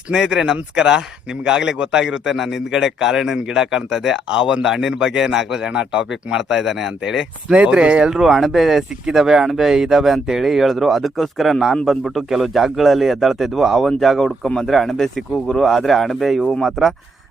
ಸ್ನೇಹಿತರೆ ನಮಸ್ಕಾರ. ನಿಮ್ಗಾಗಲೇ ಗೊತ್ತಾಗಿರುತ್ತೆ ನಾನು ಹಿಂದ್ಗಡೆ ಕಾರಣ್ಣನ ಗಿಡ ಕಾಣ್ತಾ ಇದೆ. ಆ ಒಂದು ಹಣ್ಣಿನ ಬಗ್ಗೆ ನಾಲ್ಕು ಜನ ಟಾಪಿಕ್ ಮಾಡ್ತಾ ಇದ್ದಾನೆ ಅಂತೇಳಿ. ಸ್ನೇಹಿತರೆ ಎಲ್ಲರೂ ಅಣಬೆ ಸಿಕ್ಕಿದಾವೆ ಅಣಬೆ ಇದಾವೆ ಅಂತೇಳಿ ಹೇಳಿದ್ರು. ಅದಕ್ಕೋಸ್ಕರ ನಾನು ಬಂದ್ಬಿಟ್ಟು ಕೆಲವು ಜಾಗಗಳಲ್ಲಿ ಎದ್ದಾಳ್ತಾ ಇದ್ವು. ಆ ಒಂದು ಜಾಗ ಹುಡ್ಕೊಂಬಂದ್ರೆ ಅಣಬೆ ಸಿಕ್ಕು ಗುರು. ಆದರೆ ಅಣಬೆ ಇವು ಮಾತ್ರ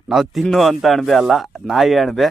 ನಾವು ತಿನ್ನುವಂಥ ಅಣಬೆ ಅಲ್ಲ ನಾಯಿ ಅಣಬೆ.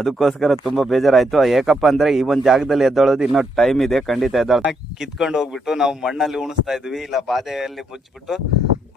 ಅದಕ್ಕೋಸ್ಕರ ತುಂಬ ಬೇಜಾರಾಯಿತು. ಏಕಪ್ಪ ಅಂದರೆ ಈ ಒಂದು ಜಾಗದಲ್ಲಿ ಎದ್ದಾಳೋದು ಇನ್ನೂ ಟೈಮ್ ಇದೆ. ಖಂಡಿತ ಎದ್ದಾಳ ಕಿತ್ಕೊಂಡು ಹೋಗ್ಬಿಟ್ಟು ನಾವು ಮಣ್ಣಲ್ಲಿ ಉಣಿಸ್ತಾ ಇದ್ವಿ. ಇಲ್ಲ ಬಾಧೆಯಲ್ಲಿ ಮುಚ್ಚಿಬಿಟ್ಟು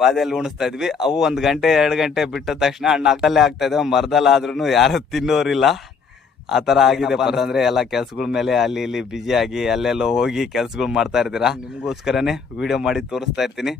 ಬಾದೆಯಲ್ಲಿ ಉಣಿಸ್ತಾ ಇದ್ವಿ. ಅವು ಒಂದು ಗಂಟೆ ಎರಡು ಗಂಟೆ ಬಿಟ್ಟ ತಕ್ಷಣ ಹಣ್ಣು ಹಾಕಲ್ಲೇ ಆಗ್ತಾ ಇದ್ದೇವೆ ಮರದಲ್ಲಿ ಆದ್ರೂ ಯಾರು ತಿನ್ನೋರಿಲ್ಲ. ಆ ಥರ ಆಗಿದೆ ಅಂತಂದ್ರೆ ಎಲ್ಲ ಕೆಲ್ಸಗಳ ಮೇಲೆ ಅಲ್ಲಿ ಇಲ್ಲಿ ಬಿಜಿ ಆಗಿ ಅಲ್ಲೆಲ್ಲೋ ಹೋಗಿ ಕೆಲ್ಸಗಳು ಮಾಡ್ತಾ ಇರ್ತೀರಾ ನಿಮಗೋಸ್ಕರನೇ ವಿಡಿಯೋ ಮಾಡಿ ತೋರಿಸ್ತಾ ಇರ್ತೀನಿ.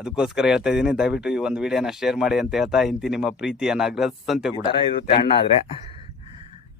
ಅದಕ್ಕೋಸ್ಕರ ಹೇಳ್ತಾ ಇದ್ದೀನಿ. ದಯವಿಟ್ಟು ಈ ಒಂದು ವಿಡಿಯೋನ ಶೇರ್ ಮಾಡಿ ಅಂತ ಹೇಳ್ತಾ ಇಂತಿ ನಿಮ್ಮ ಪ್ರೀತಿಯನ್ನು ಅಗ್ರಸಂತೆ ಕೂಡ. ಇರುತ್ತೆ ಹಣ್ಣಾದ್ರೆ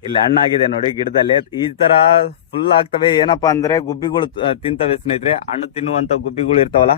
ಇಲ್ಲಿ ಹಣ್ಣಾಗಿದೆ ನೋಡಿ ಗಿಡದಲ್ಲಿ. ಈ ತರ ಫುಲ್ ಆಗ್ತವೆ. ಏನಪ್ಪಾ ಅಂದ್ರೆ ಗುಬ್ಬಿಗಳು ತಿಂತವೆ ಸ್ನೇಹಿತರೆ. ಹಣ್ಣು ತಿನ್ನುವಂತ ಗುಬ್ಬಿಗಳು ಇರ್ತಾವಲ್ಲ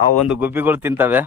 ಆ ಒಂದು ಗುಬ್ಬಿಗಳು ತಿಂತವೆ.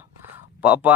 ಪಾಪ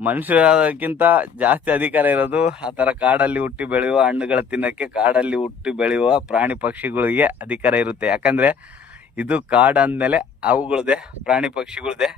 ಮನುಷ್ಯಕ್ಕಿಂತ ಜಾಸ್ತಿ ಅಧಿಕಾರ ಇರೋದು ಆ ಥರ ಕಾಡಲ್ಲಿ ಹುಟ್ಟಿ ಬೆಳೆಯುವ ಹಣ್ಣುಗಳ ತಿನ್ನೋಕ್ಕೆ, ಕಾಡಲ್ಲಿ ಹುಟ್ಟಿ ಬೆಳೆಯುವ ಪ್ರಾಣಿ ಪಕ್ಷಿಗಳಿಗೆ ಅಧಿಕಾರ ಇರುತ್ತೆ. ಯಾಕಂದರೆ ಇದು ಕಾಡು ಅಂದಮೇಲೆ ಅವುಗಳದೇ, ಪ್ರಾಣಿ ಪಕ್ಷಿಗಳದೇ.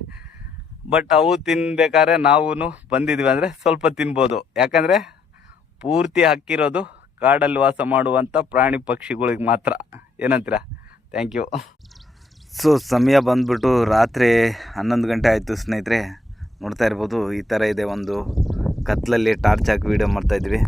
ಬಟ್ ಅವು ತಿನ್ಬೇಕಾದ್ರೆ ನಾವು ಬಂದಿದ್ವಿ ಅಂದರೆ ಸ್ವಲ್ಪ ತಿನ್ಬೋದು. ಯಾಕಂದರೆ ಪೂರ್ತಿ ಹಕ್ಕಿರೋದು ಕಾಡಲ್ಲಿ ವಾಸ ಮಾಡುವಂಥ ಪ್ರಾಣಿ ಪಕ್ಷಿಗಳಿಗೆ ಮಾತ್ರ. ಏನಂತೀರಾ? ಥ್ಯಾಂಕ್ ಯು ಸೊ, ಸಮಯ ಬಂದ್ಬಿಟ್ಟು ರಾತ್ರಿ ಹನ್ನೊಂದು ಗಂಟೆ ಆಯಿತು ಸ್ನೇಹಿತರೆ. ನೋಡ್ತಾ ಇರ್ಬೋದು, ಈ ಥರ ಇದೆ ಒಂದು ಕತ್ತಲಲ್ಲಿ ಟಾರ್ಚ್ ಹಾಕಿ ವೀಡಿಯೋ ಮಾಡ್ತಾಯಿದ್ವಿ